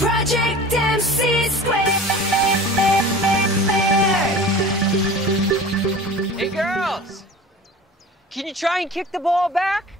Project MC Squared. Hey, girls! Can you try and kick the ball back?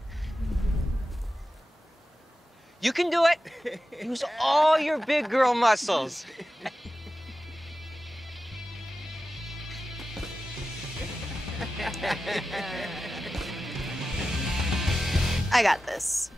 You can do it. Use all your big girl muscles. I got this.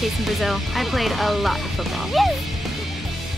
Case in Brazil. I played a lot of football.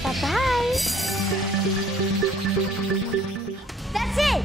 Bye-bye. That's it!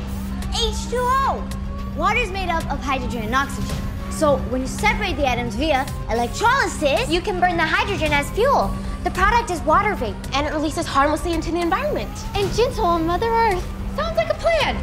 H2O! Water is made up of hydrogen and oxygen. So when you separate the atoms via electrolysis, you can burn the hydrogen as fuel. The product is water vapor. And it releases harmlessly into the environment. And gentle on Mother Earth. Sounds like a plan.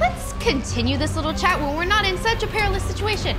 Let's continue this little chat when we're not in such a perilous situation.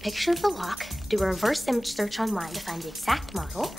Picture of the lock, do a reverse image search online to find the exact model,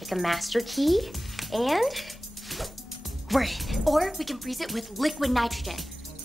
make a master key, and we're in. Or we can freeze it with liquid nitrogen.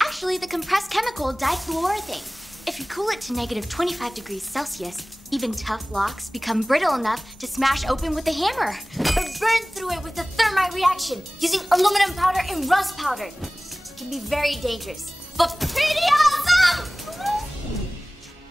Actually, the compressed chemical difluoroethane. If you cool it to negative 25 degrees Celsius, even tough locks become brittle enough to smash open with a hammer. Or burn through it with a thermite reaction using aluminum powder and rust powder. It can be very dangerous, but pretty awesome!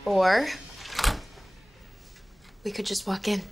Or we could just walk in.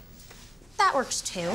That works too.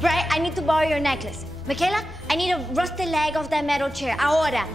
Bright, I need to borrow your necklace. McKeyla, I need a rusty leg of that metal chair. Ahora.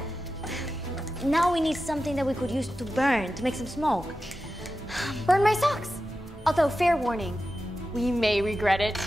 Now we need something that we could use to burn, to make some smoke. Burn my socks. Although, fair warning, we may regret it.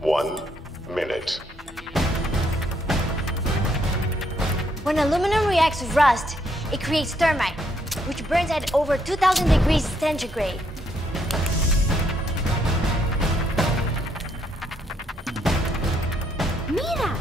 One minute. When aluminum reacts with rust, it creates thermite, which burns at over 2,000 degrees centigrade. Mira!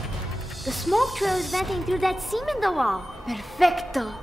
The smoke trail is venting through that seam in the wall. Perfecto.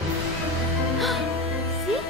See?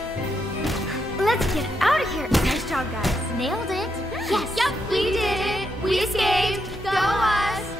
Let's get out of here. Nice job, guys. Nailed it. Yes. Yep, we did it. We escaped. Go us!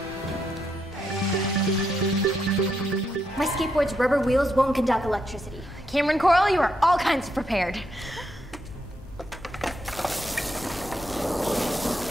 My skateboard's rubber wheels won't conduct electricity. Camryn Coyle, you are all kinds of prepared.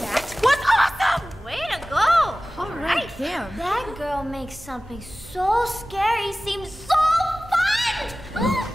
That was awesome! Way to go! All right, Cam. That girl makes something so scary seem so fun!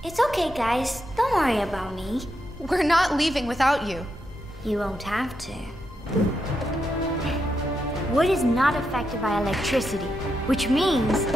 it's okay, guys. Don't worry about me. We're not leaving without you. You won't have to. Wood is not affected by electricity, which means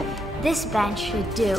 this bench should do.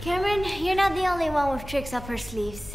Camryn, you're not the only one with tricks up her sleeves.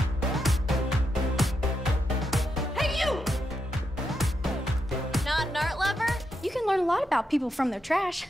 Learn a lot about people from their trash.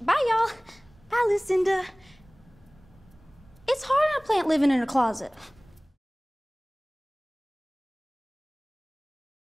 Bye, y'all. Bye, Lucinda. It's hard on a plant living in a closet.